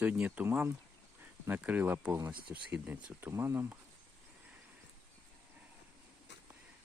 Сьогодні туман, накрила повністю східницю туманом.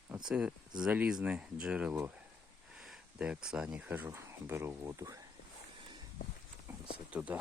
Оце залізне джерело, де я к Сані хожу, беру воду. Це туди.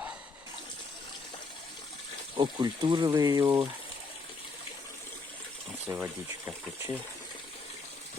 Окультурили його. Оце водичка тече.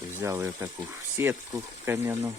Взяли таку сітку кам'яну.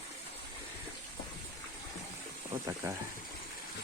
Отака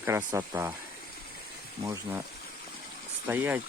красота. Можна стоять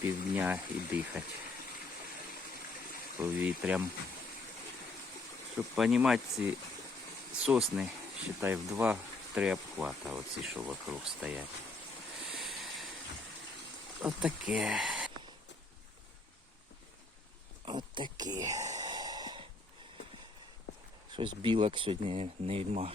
півдня і дихати повітрям. Щоб розуміти, ці сосни, считай, в два-три обхвата, оці, що вокруг стоять. Отаке. Отаке. Щось білок сьогодні нема.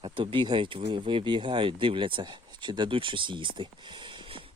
А то бігають, вибігають, дивляться, чи дадуть щось їсти.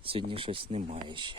Сьогодні щось немає ще.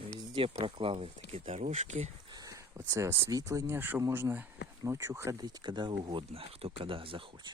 Везде проклали такі дорожки. Оце освітлення, що можна ночі ходити, коли угодно, хто коли захоче.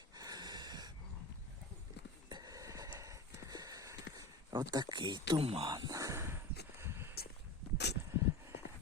Отакий туман.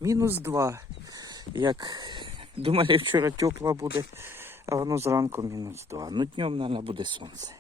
Мінус два. Як думали, вчора тепло буде, а воно зранку мінус два. Ну днем, мабуть, буде сонце.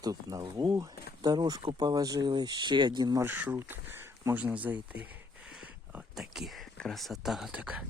Тут нову дорожку положили, ще один маршрут можна зайти. От такі красота така.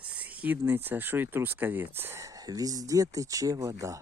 Східниця, що і трускавець. Везде тече вода.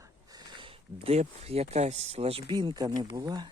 Де б якась ложбінка не була,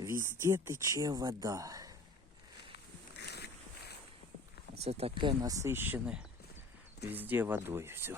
везде тече вода. Це таке насищене везде водою все.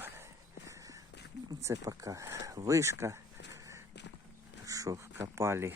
Це поки вишка, що копали,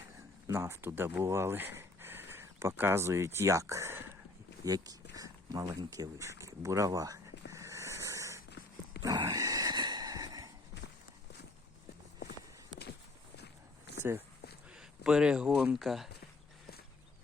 нафту добували, показують як, які маленькі вишки, бурова. Це перегонка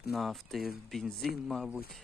нафти бензин, мабуть,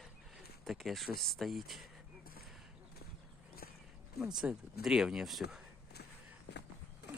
таке щось стоїть. Ну, це древнє все.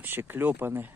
Ще кльопане.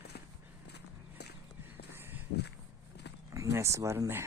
Не сварне.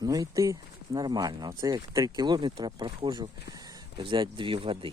Ну йти нормально. Це як 3 кілометри проходжу взяти дві води.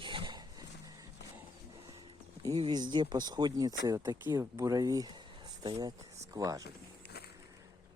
І везде по сходниці отакі бурові стоять скважини.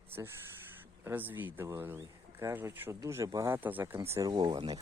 Це ж розвідували. Кажуть, що дуже багато законсервованих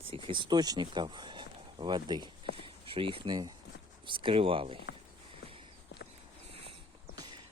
цих істочників води, що їх не вскривали.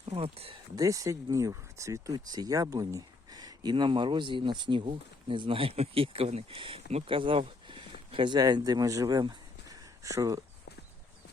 От, 10 днів цвітуть ці яблуні і на морозі, і на снігу, не знаю, як вони. Ну, казав хазяїн, де ми живемо, що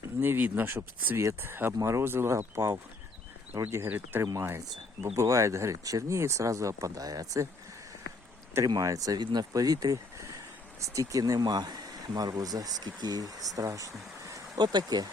не видно, щоб цвіт обморозило, опав. Вроді, говорить, тримається. Бо буває, говорить, черніє, сразу опадає. А це тримається. Видно, в повітрі стільки нема мороза, скільки страшно. Отаке.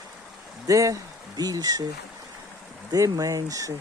Де більше, де менше.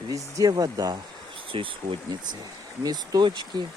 Везде вода в цій сходниці. Місточки,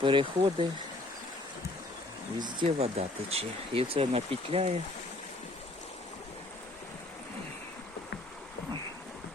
переходи. Везде вода тече. І це вона петляє.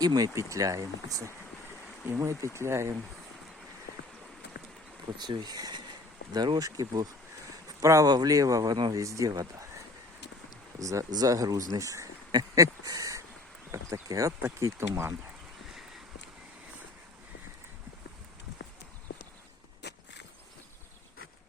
І ми петляємо це. І ми петляємо по цій дорожці, бо вправо-вліво воно везде вода. За, загрузнеш. От таке, от такий туман.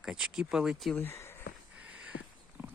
Качки полетіли.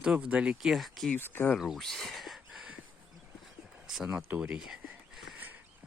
То вдалеке Київська Русь. Санаторій.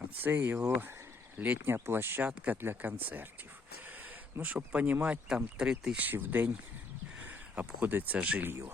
Це його літня площадка для концертів. Ну, щоб розуміти, там 3 тисячі в день обходиться жилье.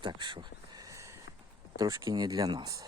Так що трошки не для нас.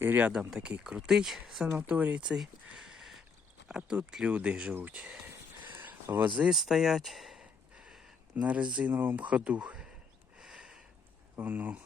І рядом такий крутий санаторій цей. А тут люди живуть. Вози стоять на резиновому ходу. Воно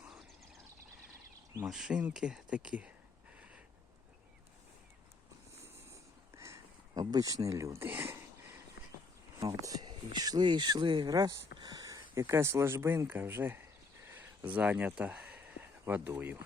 машинки такі. Обичні люди. От, йшли, йшли, раз, якась ложбинка вже зайнята водою.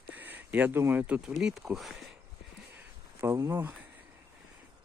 Я думаю, тут влітку повно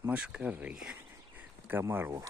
машкари, комаров.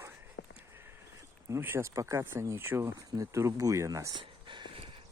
Ну, зараз поки це нічого не турбує нас.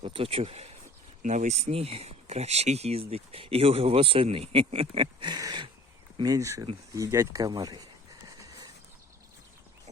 Ото що навесні краще їздить і восени. Менше їдять комари.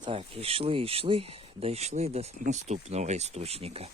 Так, йшли, йшли, дійшли до наступного істочника.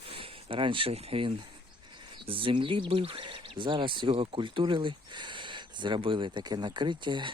Раніше він з землі був, зараз його культурили, зробили таке накриття,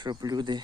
щоб люди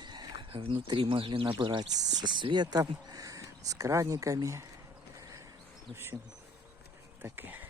внутрі могли набирати зі світом, з краниками. В общем, таке.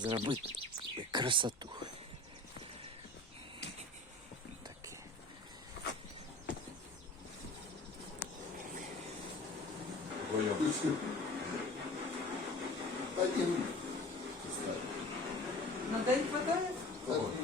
Зробити красоту. Таке.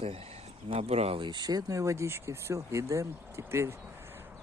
Е, Набрали ще одної водички, все, йдемо тепер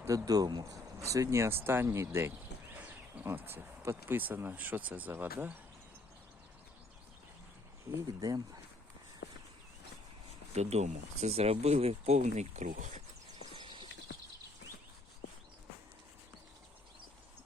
додому. Сьогодні останній день. Оце, підписано, що це за вода. І йдемо додому. Це зробили повний круг.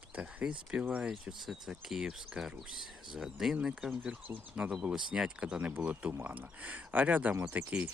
Птахи співають, оце це Київська Русь. З годинником вверху. Треба було зняти, коли не було тумана. А рядом отакий,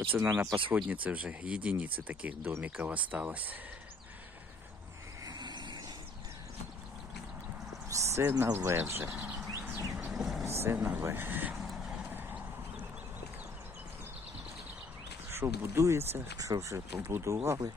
оце на посходниці вже єдиниці таких домиків осталось. Все нове вже. Все нове. Що будується, що вже побудували.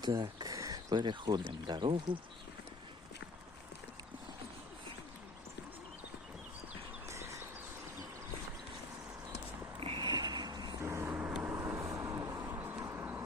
Так, переходимо дорогу.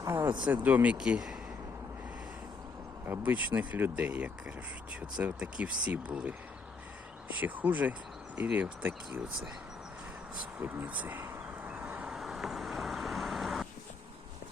А оце домики обичних людей, як кажуть. Оце такі всі були. Ще хуже, і такі оце сходниці.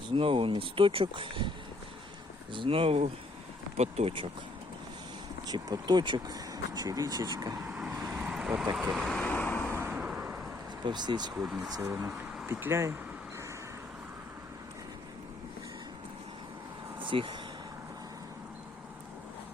Знову місточок, знову поточок. Чи поточок, чи річечка. Отаке. По всій сходниці воно петляє. Цих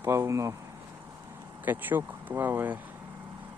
повно качок плаває,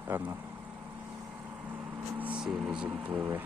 ано селезень пливе.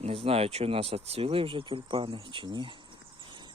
Не знаю, чи у нас відцвіли вже тюльпани, чи ні.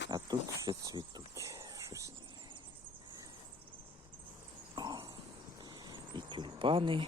А тут ще цвітуть. Щось. І тюльпани,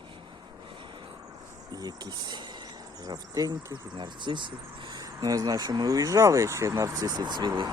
і якісь жовтенькі, і нарциси. Ну, я знаю, що ми уїжджали, ще нарциси цвіли.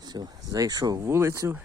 Все, зайшов вулицю,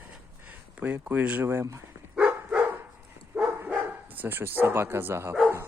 по якої живемо. Це щось собака загавкала.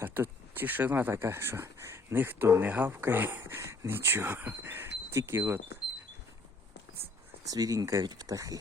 А тут тишина така, що ніхто не гавкає, нічого. Тільки от цвірінькають птахи.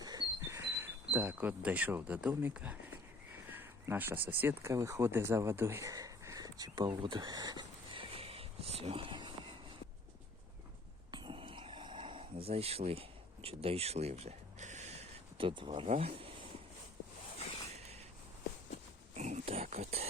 Так, от дійшов до домика. Наша сусідка виходить за водою чи по воду. Все. Зайшли, чи дійшли вже до двора. Так от.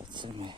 Оце ми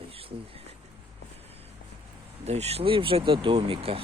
дійшли. Дійшли вже до домика.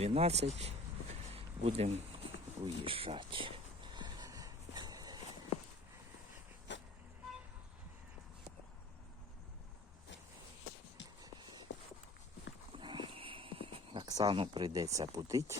В 12 будемо уїжджати. Оксану прийдеться будити.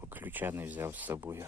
Бо ключа не взяв з собою.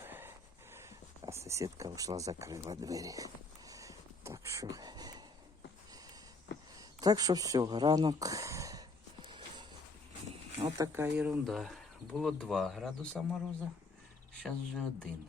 А сусідка вийшла, закрила двері. Так що. Так що все, ранок. Ось така ерунда. Було 2 градуса мороза, зараз вже один.